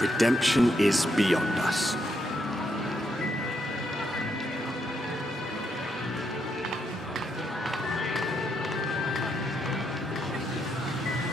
Redemption is beyond us.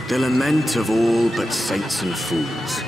The lament of all but saints and fools,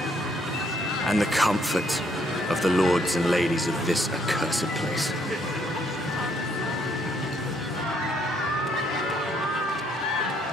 and the comfort of the lords and ladies of this accursed place.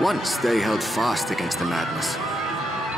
Once they held fast against the madness,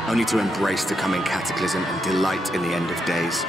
only to embrace the coming cataclysm and delight in the end of days.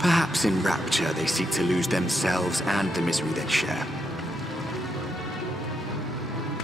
Perhaps in rapture they seek to lose themselves and the misery they share.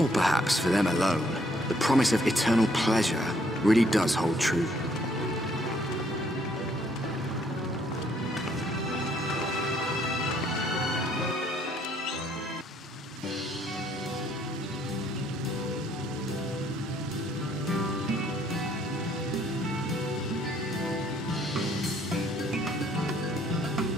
Or perhaps for them alone, the promise of eternal pleasure really does hold true.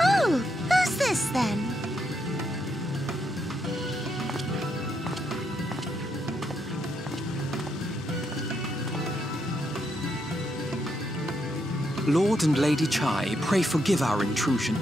Oh, who's this then? Lord and Lady Chai, pray forgive our intrusion.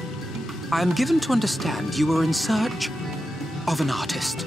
I am given to understand you are in search of an artist.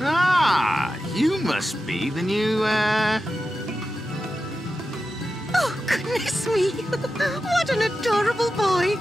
Ah, you must be the new, uh... Oh, goodness me! what an adorable boy!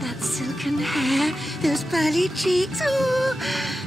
That silken hair, those pearly cheeks, oh,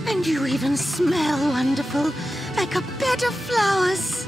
and you even smell wonderful, like a bed of flowers.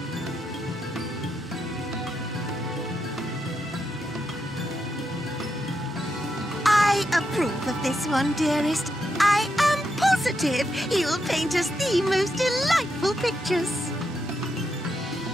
I approve of this one, dearest. I am positive he'll paint us the most delightful pictures.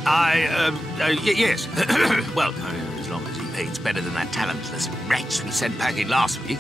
I, um, uh, yes. well, uh, as long as he paints better than that talentless wretch we sent packing last week.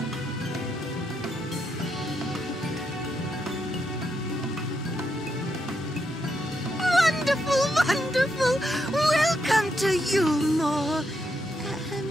Wonderful, wonderful. Welcome to Yulmore. Um,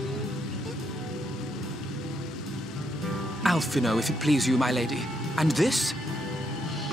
Alphinaud, if it please you, my lady. And this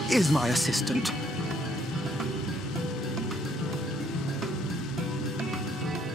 is my assistant.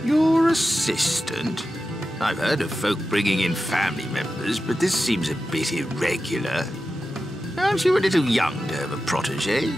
Your assistant? I've heard of folk bringing in family members, but this seems a bit irregular. Aren't you a little young to have a protege?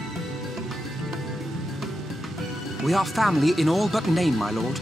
We are family in all but name, my lord.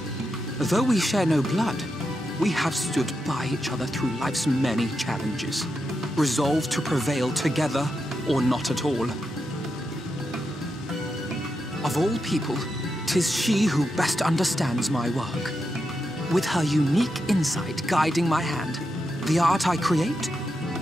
Though we share no blood, we have stood by each other through life's many challenges, resolved to prevail together or not at all. Of all people, tis she who best understands my work. With her unique insight guiding my hand, the art I create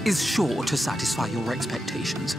is sure to satisfy your expectations.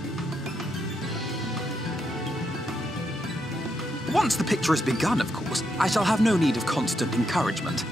Once the picture has begun, of course, I shall have no need of constant encouragement.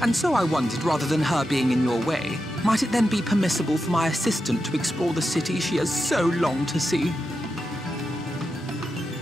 And so I wondered, rather than her being in your way, might it then be permissible for my assistant to explore the city she has so longed to see?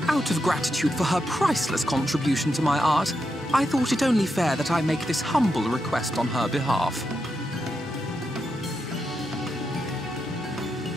Out of gratitude for her priceless contribution to my art, I thought it only fair that I make this humble request on her behalf.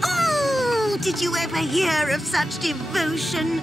oh, did you ever hear of such devotion?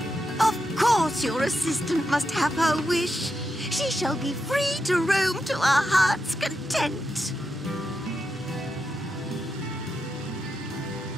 Of course your assistant must have her wish. She shall be free to roam to her heart's content.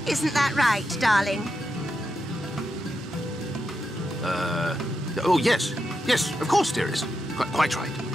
Isn't that right, darling? Uh, oh, yes. Yes, of course, dearest. Qu- quite right.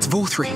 That's Vauthry.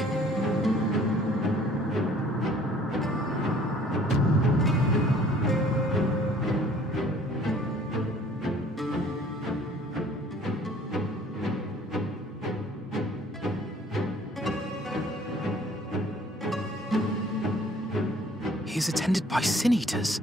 He is attended by Sin Eaters.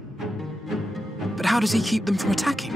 But how does he keep them from attacking?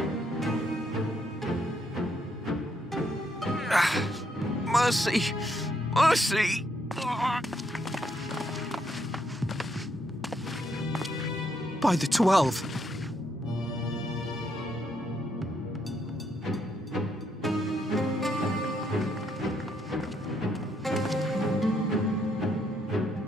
Ah, mercy! Mercy! By the Twelve!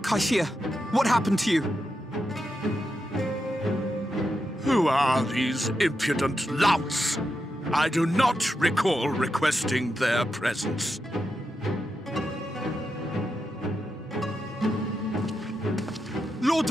Kai-Shirr, what happened to you? Who are these impudent louts? I do not recall requesting their presence.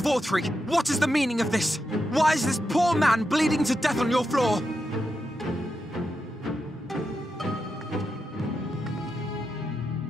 Lord what is the meaning of this? Why is this poor man bleeding to death on your floor?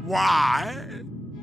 Why?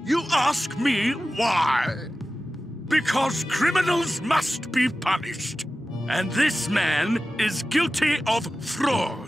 You ask me why? Because criminals must be punished. And this man is guilty of fraud.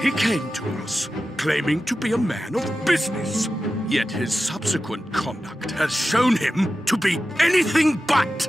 He came to us claiming to be a man of business. Yet his subsequent conduct has shown him to be anything but.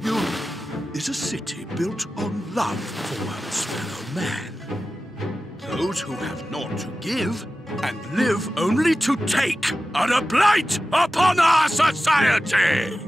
Yulmore is a city built on love for one's fellow man. Those who have naught to give and live only to take are a blight upon our society!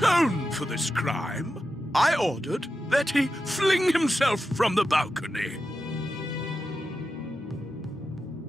Atone for this crime, I ordered that he fling himself from the balcony.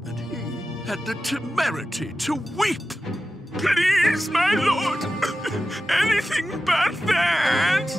And he had the temerity to weep. Please, my lord, anything but that!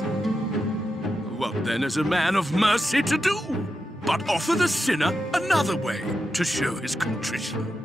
What then is a man of mercy to do? But offer the sinner another way to show his contrition.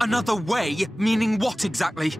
Another way? Meaning what exactly?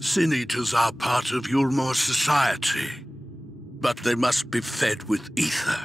Sin Eaters are part of Yulmore's society, but they must be fed with ether.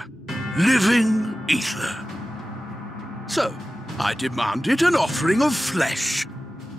Living ether. So, I demanded an offering of flesh,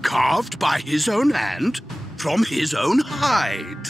carved by his own hand, from his own hide.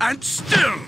And still,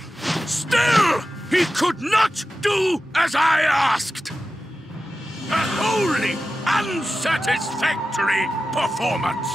still, he could not do as I asked. A wholly unsatisfactory performance.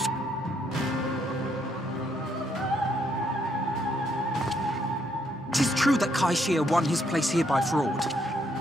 Tis true that Kai-Shirr won his place here by fraud,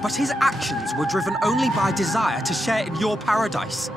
but his actions were driven only by desire to share in your paradise.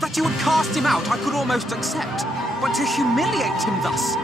That you would cast him out, I could almost accept, but to humiliate him thus,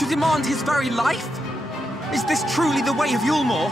to demand his very life? Is this truly the way of Yulmore?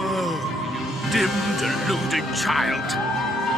Oh, you dim, deluded child.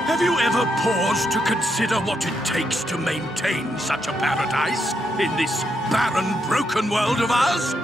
Have you ever paused to consider what it takes to maintain such a paradise in this barren, broken world of ours?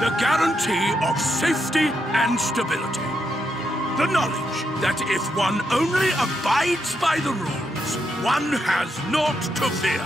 The guarantee of safety and stability. The knowledge that if one only abides by the rules, one has naught to fear.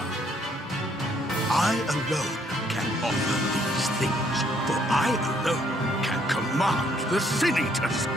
I alone can offer these things, for I alone can command the Sin Eaters.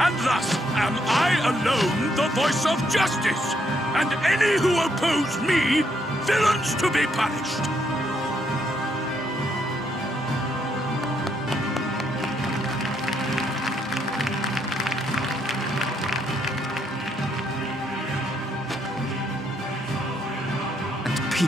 And thus am I alone the voice of justice, and any who oppose me, villains to be punished.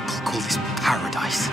People call this paradise.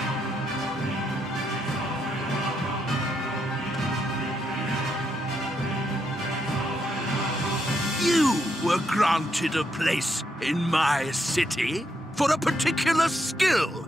You were granted a place in my city for a particular skill.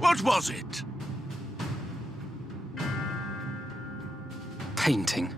What was it? Painting.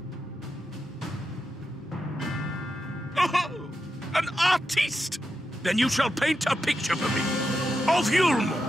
Oh, an artiste! Then you shall paint a picture for me of Yulmore.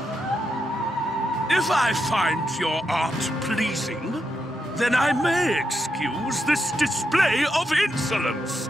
If I find your art pleasing, then I may excuse this display of insolence.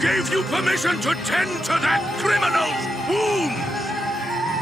Gave you permission to tend to that criminal's wounds?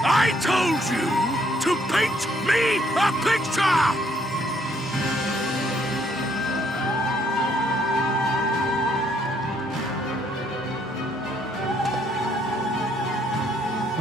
I told you to paint me a picture!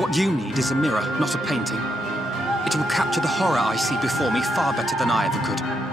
What you need is a mirror, not a painting. It will capture the horror I see before me far better than I ever could.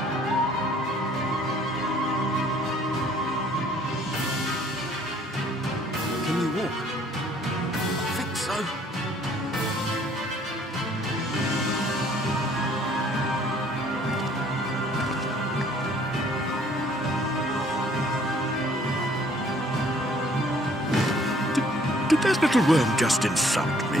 That little worm just insult me?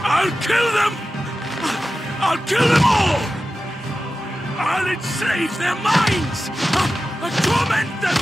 I'll kill them! I'll kill them all! I'll enslave their minds! I'll torment them!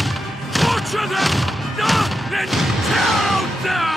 Torture them! Then tear out their